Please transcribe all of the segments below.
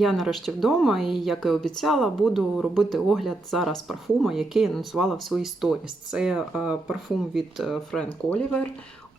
Я нарешті вдома, і як і обіцяла, буду робити огляд зараз парфума, який я анонсувала в своїй сторіс. Це е, парфум від Френк Олівер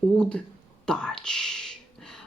Oud Touch.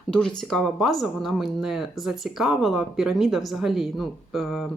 Дуже цікава база, вона мене зацікавила. Піраміда взагалі. Ну, е,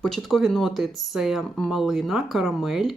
початкові ноти це малина, карамель,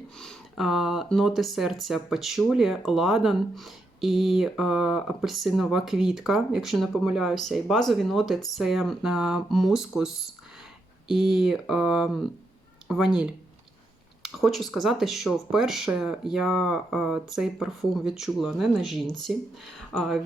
ноти серця пачулі, ладан і е, апельсинова квітка, якщо не помиляюся. І базові ноти це е, мускус і е, ваніль. Хочу сказати, що вперше я цей парфум відчула не на жінці.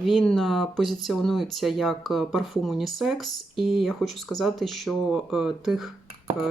Він позиціонується як парфум унісекс, і я хочу сказати, що тих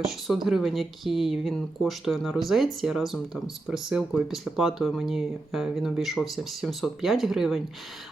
600 гривень, які він коштує на розетці, разом там з пересилкою після платою мені е, він обійшовся 705 гривень.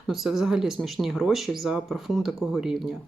Ну, це взагалі смішні гроші за парфум такого рівня.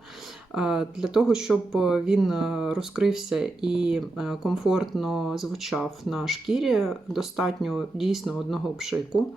Е, Для того, щоб він е, розкрився і е, комфортно звучав на шкірі, достатньо дійсно одного пшику.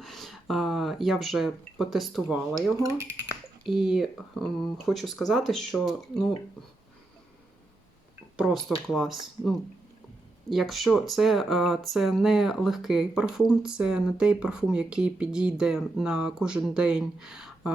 Е, Я вже потестувала його і хочу сказати, що ну, просто клас. Ну, Якщо це, е, це не легкий парфум, це не той парфум, який підійде на кожен день е,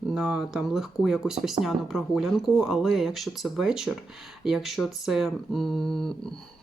на там, легку якусь весняну прогулянку, але якщо це вечір, якщо це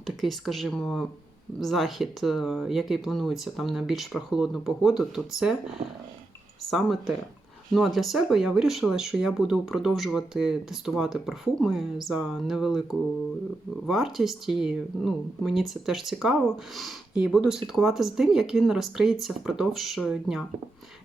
такий, скажімо, захід, е, який планується там на більш прохолодну погоду, то це саме те. Ну а для себе я вирішила, що я буду продовжувати тестувати парфуми за невелику вартість, і ну, мені це теж цікаво. І буду слідкувати за тим, як він розкриється впродовж дня.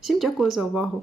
Всім дякую за увагу!